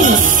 Mercy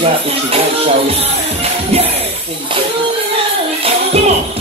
That's right, what you want. Come on.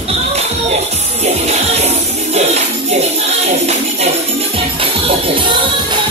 Okay.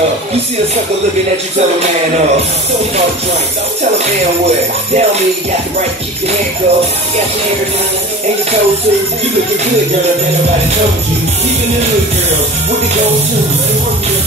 Up. You see a sucker looking at you, tell a man up. So hard drink, tell a man what. Tell me you got the right to keep your hand up. You got your hair and your toes too. You looking good, girl, that nobody told you. Even the little girl with the gold too. They work with.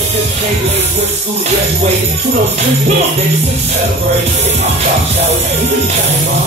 It's just can't wait, went to school to graduate. Who knows the dream they just to celebrate. They pop pop shout, hey, do your thing,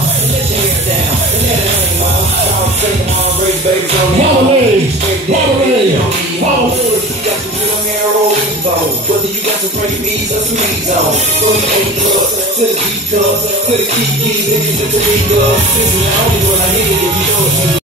Marmalade. Marmalade. Marmalade. you got some real narrow bone. Whether you got some pretty bees or some meat on. Uh, from the A club to the B club to the niggas at the club. This is the only one I hear